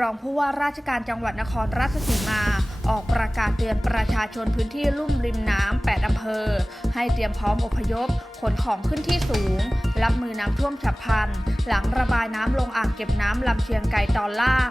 รองผู้ว่าราชการจังหวัดนครราชสีมา ออกประกาศเตือนประชาชนพื้นที่ลุ่มริมน้ำ 8 อำเภอ ให้เตรียมพร้อมอพยพ ขนของขึ้นที่สูง รับมือน้ำท่วมฉับพลัน หลังระบายน้ำลงอ่างเก็บน้ำลำเชียงไกตอนล่าง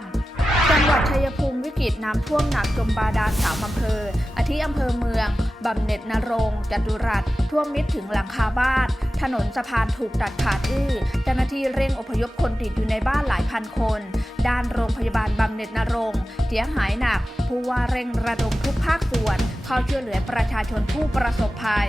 ภูมิวิกฤตน้ำท่วมหนักจมบาดาลสามอำเภอ อาทิอำเภอเมือง บำเหน็จนรงค์จตุรัสท่วมมิดถึงหลังคาบ้าน ถนนสะพานถูกตัดขาดอื้อ เจ้าหน้าที่เร่งอพยพคนติดอยู่ในบ้านหลายพันคน ด้านโรงพยาบาลบำเหน็จนรงเสียหายหนัก ผู้ว่าเร่งระดมทุกภาคส่วนเข้าช่วยเหลือประชาชนผู้ประสบภัย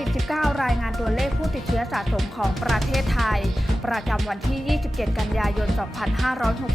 วิด -19 รายงานตัวเลขผู้ติดเชื้อสะสมของประเทศไทย ประจำวันที่ 27 กันยายน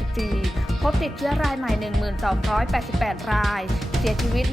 2564 พบติดเชื้อรายใหม่ 1288 ราย เสียชีวิต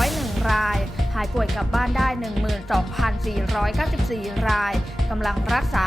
101 ราย หายป่วยกลับบ้านได้ 12,494 ราย กำลังรักษา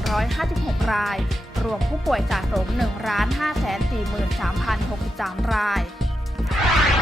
121,156 ราย รวมผู้ป่วยสะสม 1,543,063 ราย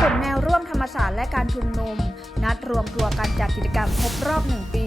กลุ่มแนวร่วมธรรมศาสตร์และการชุมนุม นัดรวมตัวกันจัดกิจกรรมครบรอบหนึ่งปี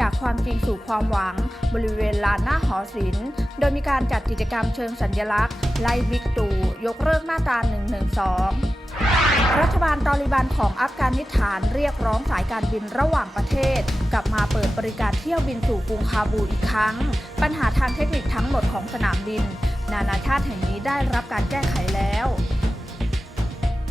จากความจริงสู่ความหวัง บริเวณลานหน้าหอศิลป์ โดยมีการจัดกิจกรรมเชิงสัญลักษณ์ ไล่บิ๊กตู่ยกเลิกมาตรา 112 รัฐบาลตอริบันของอัฟกานิสถานเรียกร้องสายการบินระหว่างประเทศ กลับมาเปิดบริการเที่ยวบินสู่กรุงคาบูอีกครั้ง ปัญหาทางเทคนิคทั้งหมดของสนามบิน นานาชาติแห่งนี้ได้รับการแก้ไขแล้ว